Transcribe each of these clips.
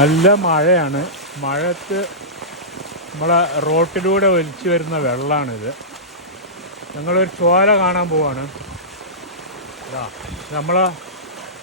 നല്ല മഴയാണ്. മഴത്ത് നമ്മളെ റോട്ടിലൂടെ ഒലിച്ചു വരുന്ന വെള്ളമാണിത് ഞങ്ങളൊരു ചോല കാണാൻ പോവാണ്. നമ്മളെ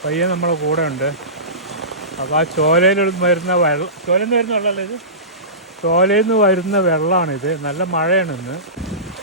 പയ്യൻ നമ്മളെ കൂടെ ഉണ്ട് അപ്പോൾ ആ ചോലയിൽ വരുന്ന വെള്ളം ചോലയിൽ നിന്ന് വരുന്ന വെള്ളമല്ലേ ഇത്? ചോലയിൽ നിന്ന് വരുന്ന വെള്ളമാണിത് നല്ല മഴയാണ് ഇന്ന്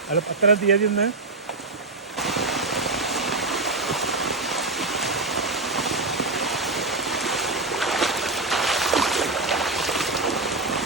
അല്ല അത്ര തീയതി ഇന്ന്?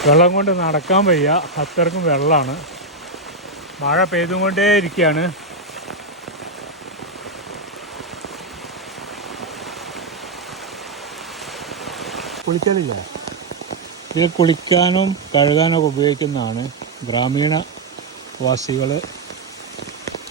വെള്ളം കൊണ്ട് നടക്കാൻ വയ്യ. അത്രക്കും വെള്ളമാണ്. മഴ പെയ്തുകൊണ്ടേ ഇരിക്കുകയാണ് കുളിക്കാനില്ല ഇത് കുളിക്കാനും കഴുകാനൊക്കെ ഉപയോഗിക്കുന്നതാണ് ഗ്രാമീണ വാസികൾ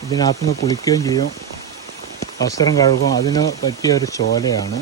ഇതിനകത്തുനിന്ന് കുളിക്കുകയും ചെയ്യും. വസ്ത്രം കഴുകും. അതിന് പറ്റിയ ഒരു ചോലയാണ്.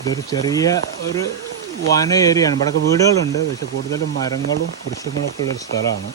ഇതൊരു ചെറിയ ഒരു വന ഏരിയയാണ് ഇവിടെയൊക്കെ വീടുകളുണ്ട്. പക്ഷെ കൂടുതലും മരങ്ങളും വൃക്ഷങ്ങളൊക്കെ ഉള്ളൊരു സ്ഥലമാണ്.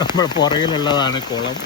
നമ്മുടെ പുറകിലുള്ളതാണ് കുളം.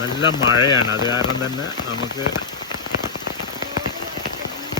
നല്ല മഴയാണ്. അത് കാരണം തന്നെ നമുക്ക്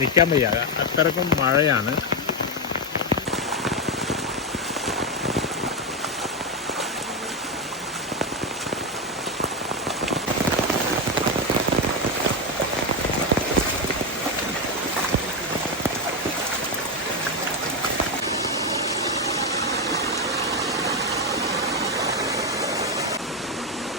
നിൽക്കാൻ വയ്യ. അത്രക്കും മഴയാണ്.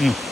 Mm.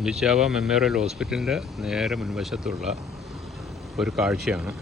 ബിച്ചാവ മെമ്മോറിയൽ ഹോസ്പിറ്റലിന്റെ നേരെ മുൻവശത്തുള്ള ഒരു കാഴ്ചയാണ്.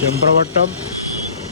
ചെമ്പ്രവട്ടം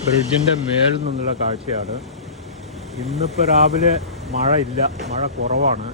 ബ്രിഡ്ജിന്റെ മേലിൽ നിന്നുള്ള കാഴ്ചയാണ്. ഇന്നിപ്പോൾ രാവിലെ മഴ ഇല്ല. മഴ കുറവാണ്.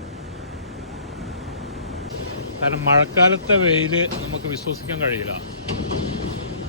കാരണം മഴക്കാലത്തെ വെയിൽ നമുക്ക് വിശ്വസിക്കാൻ കഴിയില്ല.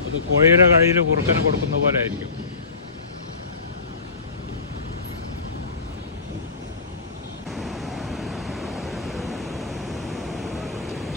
അത് കോഴിയുടെ കയ്യിൽ കുറുക്കനെ കൊടുക്കുന്ന പോലെ ആയിരിക്കും.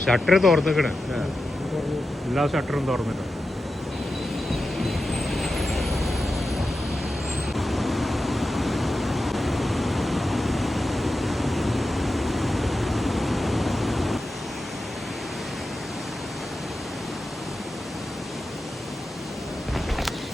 ഷട്ടർ തുറന്നിക്കണേ. എല്ലാ ഷട്ടറും തുറന്നിട്ടുണ്ട്.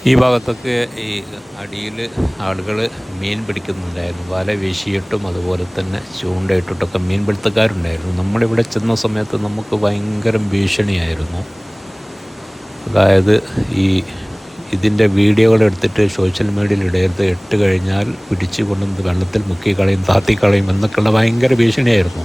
ഈ ഭാഗത്തൊക്കെ ഈ അടിയിൽ ആളുകൾ മീൻ പിടിക്കുന്നുണ്ടായിരുന്നു. വല വീശിയിട്ടും അതുപോലെ തന്നെ ചൂണ്ടയിട്ടിട്ടൊക്കെ മീൻ പിടുത്തക്കാരുണ്ടായിരുന്നു. നമ്മളിവിടെ ചെന്ന സമയത്ത് നമുക്ക് ഭയങ്കര ഭീഷണിയായിരുന്നു. അതായത് ഈ ഇതിന്റെ വീഡിയോകൾ എടുത്തിട്ട് സോഷ്യൽ മീഡിയയിൽ ഇടയത്ത് ഇട്ട് കഴിഞ്ഞാൽ പിടിച്ചു കൊണ്ടുവന്ന് വെള്ളത്തിൽ മുക്കിക്കളയും താത്തിക്കളയും എന്നൊക്കെയുള്ള ഭയങ്കര ഭീഷണിയായിരുന്നു.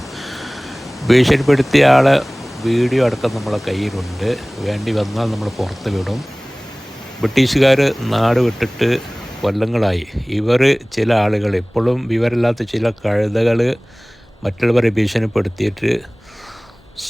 ഭീഷണിപ്പെടുത്തിയ ആളെ വീഡിയോ അടക്കം നമ്മളെ കയ്യിലുണ്ട്. വേണ്ടി വന്നാൽ നമ്മൾ പുറത്ത് വിടും. ബ്രിട്ടീഷുകാർ നാട് വിട്ടിട്ട് കൊല്ലങ്ങളായി. ഇവർ ചില ആളുകൾ ഇപ്പോഴും വിവരമില്ലാത്ത ചില കഴുതകൾ മറ്റുള്ളവരെ ഭീഷണിപ്പെടുത്തിയിട്ട്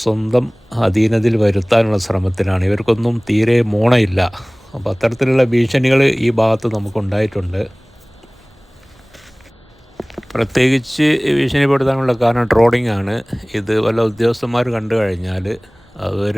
സ്വന്തം അധീനതയിൽ വരുത്താനുള്ള ശ്രമത്തിലാണ് ഇവർക്കൊന്നും തീരെ മോണയില്ല. അപ്പോൾ അത്തരത്തിലുള്ള ഭീഷണികൾ ഈ ഭാഗത്ത് നമുക്കുണ്ടായിട്ടുണ്ട്. പ്രത്യേകിച്ച് ഭീഷണിപ്പെടുത്താനുള്ള കാരണം ട്രോളിംഗ് ആണ് ഇത് വല്ല ഉദ്യോഗസ്ഥന്മാർ കണ്ടു കഴിഞ്ഞാൽ അവർ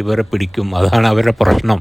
ഇവരെ പിടിക്കും. അതാണ് അവരുടെ പ്രശ്നം.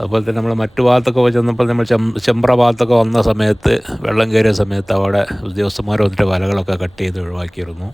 അതുപോലെ തന്നെ നമ്മൾ മറ്റു ഭാഗത്തൊക്കെ ചെന്നപ്പോൾ നമ്മൾ ചെമ്പ്ര ഭാഗത്തൊക്കെ വന്ന സമയത്ത് വെള്ളം കയറിയ സമയത്ത് അവിടെ ഉദ്യോഗസ്ഥന്മാർ വന്നിട്ട് വലകളൊക്കെ കട്ട് ചെയ്ത് ഒഴിവാക്കിയിരുന്നു.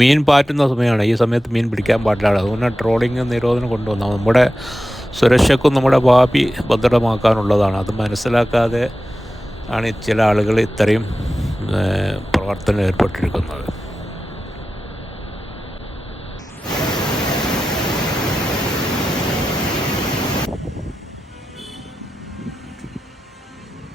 മീൻ പാറ്റുന്ന സമയമാണ്. ഈ സമയത്ത് മീൻ പിടിക്കാൻ പാടില്ല. അതുകൊണ്ട് ട്രോളിങ് നിരോധനം കൊണ്ടുവന്നു. നമ്മുടെ സുരക്ഷയ്ക്കും നമ്മുടെ ഭാവി ഭദ്രമാക്കാനുള്ളതാണ്. അത് മനസ്സിലാക്കാതെ ആണ് ചില ആളുകൾ ഇത്രയും പ്രവർത്തനം ഏർപ്പെട്ടിരിക്കുന്നത്.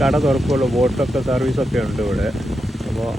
കട തുറക്കുള്ളൂ ബോട്ടൊക്കെ സർവീസൊക്കെ ഉണ്ട് ഇവിടെ. അപ്പോൾ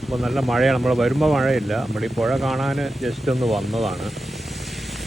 ഇപ്പോൾ നല്ല മഴയാണ്. നമ്മൾ വരുമ്പോൾ മഴയില്ല. നമ്മൾ ഈ പുഴ കാണാൻ ജസ്റ്റ് ഒന്ന് വന്നതാണ്.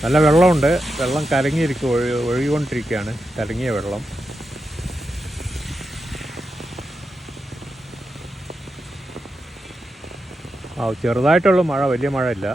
നല്ല വെള്ളമുണ്ട്. വെള്ളം കലങ്ങിയിരിക്കും ഒഴി ഒഴുകിക്കൊണ്ടിരിക്കുകയാണ് കലങ്ങിയ വെള്ളം. ആ ചെറുതായിട്ടുള്ള മഴ വലിയ മഴയില്ല.